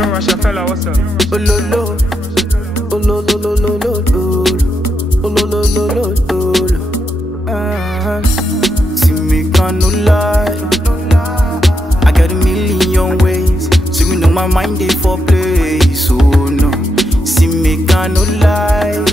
Yo, Rushafella, what's up? Ololo, ololololololo, olololololo. Ah, See me no lie. I got a million ways, so you know my mind is for place. So no, see me no lie.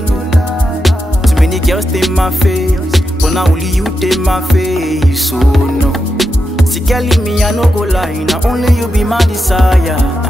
Too many girls in my face, but now only you in my face. So no, see girl me I no go lie, now only you be my desire.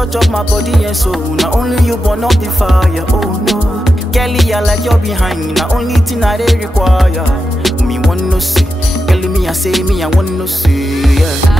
Touch up my body and soul. Now only you burn up the fire. Oh no, Kelly, I like your behind. Now only thing I require. Me want no see. Kelly, me I say me I want no see. Yeah.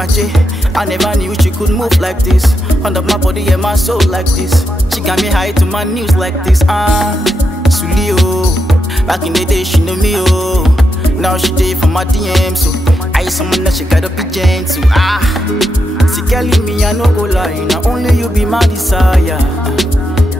I never knew she could move like this. Under my body and my soul like this. She got me high to my knees like this. Ah, Sulio. Back in the day, she know me, oh. Now she day for my DM, so I someone that she gotta be gentle. Ah, see, Kelly, me, I no go lie. Now only you be my desire.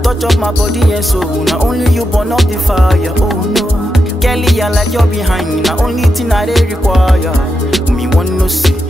Touch up my body and soul. Now only you burn up the fire. Oh no, Kelly, I like your behind. Now only thing I require. Me want no see.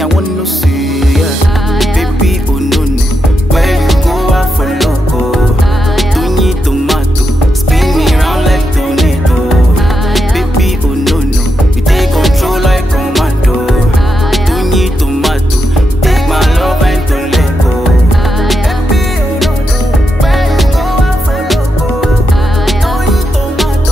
I want no see.